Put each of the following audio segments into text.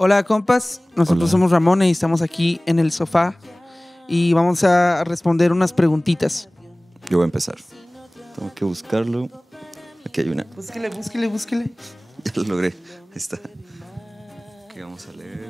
Hola compas, nosotros Hola. somos Ramón y estamos aquí en el sofá y vamos a responder unas preguntitas. Yo voy a empezar. Tengo que buscarlo. Aquí hay una. Búsquele, búsquele, búsquele. Ya lo logré. Ahí está. Ok, vamos a leer.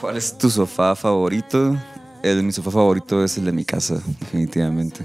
¿Cuál es tu sofá favorito? El, mi sofá favorito es el de mi casa, definitivamente.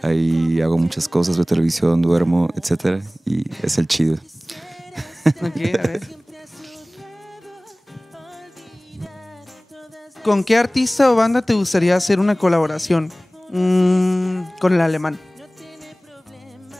Ahí hago muchas cosas, veo televisión, duermo, etc. Y es el chido. Ok, a ver. ¿Con qué artista o banda te gustaría hacer una colaboración? Mm, con el alemán.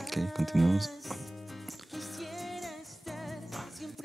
Ok, continuamos.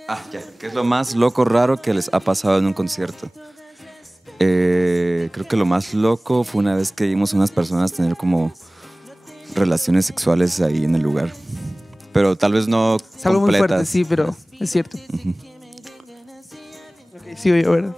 Ah, ya. ¿Qué es lo más loco, raro que les ha pasado en un concierto? Eh, creo que lo más loco fue una vez que vimos unas personas tener como relaciones sexuales ahí en el lugar. Pero tal vez no Es algo muy completas. fuerte, sí, pero es cierto. Sí, oye, ¿verdad?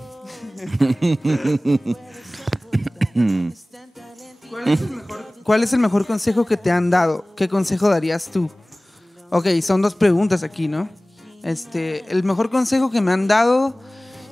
¿Cuál es, el mejor, consejo que te han dado? ¿Qué consejo darías tú? Ok, son dos preguntas aquí, ¿no? Este, el mejor consejo que me han dado,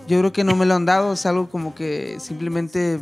yo creo que no me lo han dado, es algo como que simplemente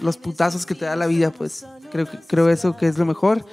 los putazos que te da la vida, pues creo que creo eso que es lo mejor.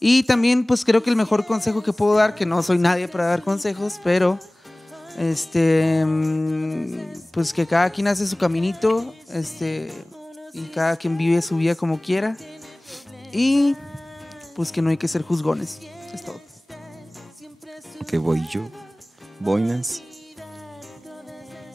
Y también pues creo que el mejor consejo que puedo dar, que no soy nadie para dar consejos, pero este mm, pues que cada quien hace su caminito, este y cada quien vive su vida como quiera y pues que no hay que ser juzgones. Es todo. Que voy yo. Boinas.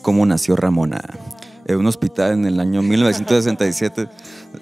¿Cómo nació Ramona? En un hospital en el año 1967.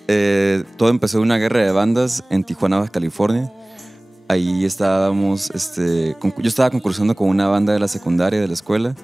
Eh, todo empezó en una guerra de bandas en Tijuana, Baja California. Ahí estábamos, este, yo estaba concursando con una banda de la secundaria de la escuela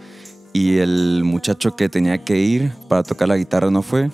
y el muchacho que tenía que ir para tocar la guitarra no fue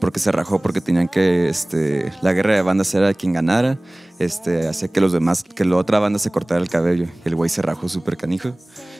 porque se rajó porque tenían que, este, la guerra de bandas era quien ganara, este, hacía que los demás, que la otra banda se cortara el cabello el güey se rajó súper canijo.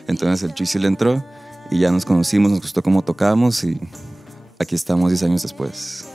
Entonces el Chuy sí le entró y ya nos conocimos, nos gustó cómo tocábamos y aquí estamos 10 años después.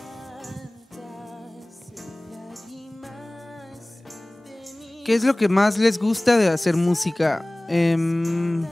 ¿Qué es lo que más les gusta de hacer música? Em,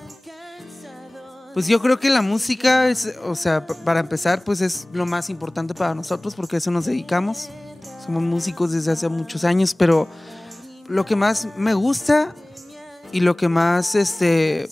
pues yo creo que la música es, o sea, para empezar, pues es lo más importante para nosotros porque a eso nos dedicamos. Somos músicos desde hace muchos años, pero lo que más me gusta y lo que más este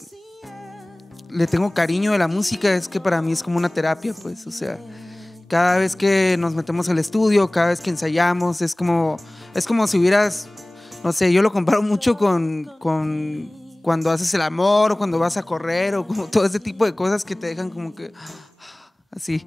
le tengo cariño de la música es que para mí es como una terapia, pues, o sea, cada vez que nos metemos al estudio, cada vez que ensayamos, es como es como si hubieras no sé, yo lo comparo mucho con, con cuando haces el amor o cuando vas a correr o como todo ese tipo de cosas que te dejan como que así.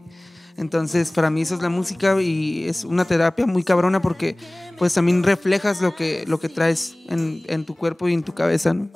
Entonces, para mí eso es la música y es una terapia muy cabrona porque pues también reflejas lo que, lo que traes en, en tu cuerpo y en tu cabeza, ¿no?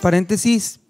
Paréntesis,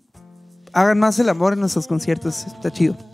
hagan más el amor en nuestros conciertos, está chido.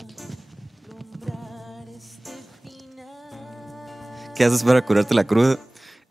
¿Qué haces para curarte la cruda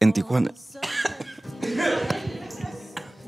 en Tijuana?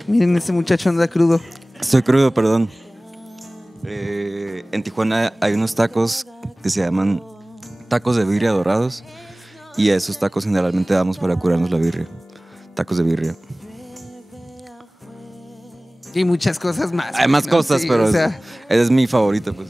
Miren, este muchacho anda crudo. Estoy crudo, perdón. Eh, en Tijuana hay unos tacos que se llaman tacos de birria dorados y esos tacos generalmente damos para curarnos la birria. Tacos de birria. Y muchas cosas más. Hay más ¿no? cosas, Sí, pero o es- sea, esa es mi favorita, pues.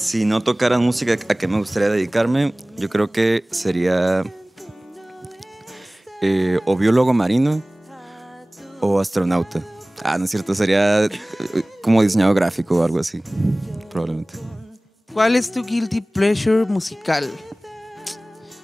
Si no tocaran música, ¿a qué me gustaría dedicarme? Yo creo que sería eh, o biólogo marino o astronauta. Ah, no es cierto, sería eh, como diseñador gráfico o algo así, probablemente. ¿Cuál es tu guilty pleasure musical?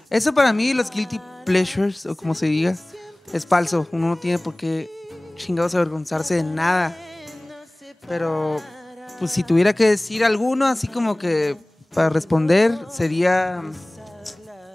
Eso para mí, los guilty pleasures, o como se diga, es falso. Uno no tiene por qué chingados avergonzarse de nada. Pero, pues si tuviera que decir alguno, así como que para responder, sería.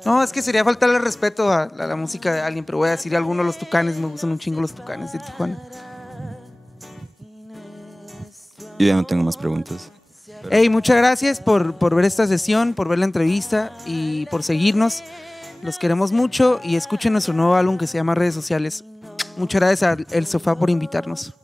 No, es que sería faltarle respeto a, a la música de alguien, pero voy a decir alguno de los tucanes. Me gustan un chingo los tucanes de Tijuana. Yo ya no tengo más preguntas. Hey, muchas gracias por, por ver esta sesión, por ver la entrevista y por seguirnos. Los queremos mucho y escuchen nuestro nuevo álbum que se llama Redes Sociales. Muchas gracias a El Sofá por invitarnos.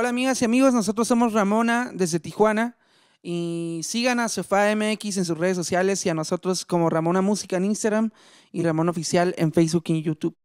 Hola amigas y amigos, nosotros somos Ramona desde Tijuana Y sigan a Sofá MX en sus redes sociales y a nosotros como Ramona Música en Instagram y Ramón Oficial en Facebook y YouTube.